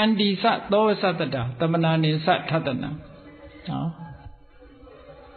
န္တီစသောဝသတ္တတမနာနိစထတနာနော်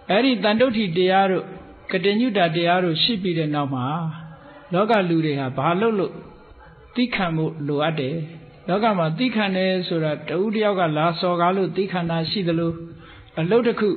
အဲ့ဒီတန်တုဋ္ဌိတရားတို့ကတိညုတာတရားတို့ရှိပြီးတဲ့နောက်မှာလောကလူတွေဟာဘာလို့လို့သိခံမှုလိုအပ်တယ်လောကမှာသိခံတယ်ဆိုတာတဦးတယောက်ကလာစော်ကားလို့သိခံတာရှိသလိုအလုတ်တစ်ခု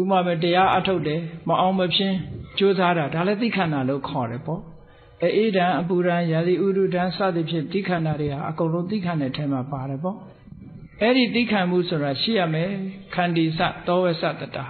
ဥမာပဲတရားအထုတ်တယ်မအောင်မဖြင်းကြိုးစားတာဒါလည်းသိခံတာလို့ခေါ်တယ်ပေါ့ အေးဒံအပူဒံယာတိဥဒုဒံစသည်ဖြင့်သိခံတာတွေဟာအကုန်လုံးသိခံတဲ့ထဲမှာပါတယ်ပေါ့အဲ့ဒီသိခံမှုဆိုတာရှိရမယ်ခန္တီစသောဝဆတတာ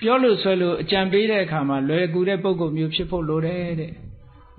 ပြောလို့ဆွဲလို့အကြံပေးတဲ့အခါမှာလွယ်ကူတဲ့ပုံကုမျိုးဖြစ်ဖို့လိုတယ်တဲ့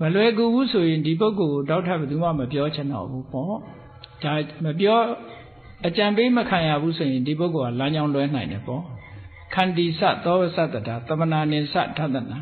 မလွယ်ကူဘူးဆိုရင်ဒီပုံကုကိုတောက်ထပ်ဘယ်သူမှမပြောချင်တော့ဘူးပေါ့ဒါမပြောအကြံပေးမခံရဘူးဆိုရင်ဒီပုဂ္ဂိုလ်ကလမ်းကြောင်းလွဲနိုင်တယ်ပေါ့ခန္တီစသောဝဆတတာတမနာနိစထသနာ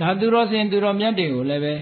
ဒါသူတော်စင်သူတော်မြတ်တွေကိုလည်းပဲ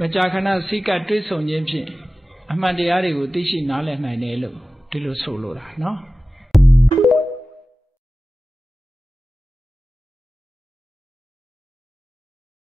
မကြာခဏစိတ်ကတွေးဆုံခြင်းဖြင့်အမှန်တရားတွေကိုသိရှိနားလည်နိုင်တယ်လို့ဒီလိုဆိုလိုတာနော်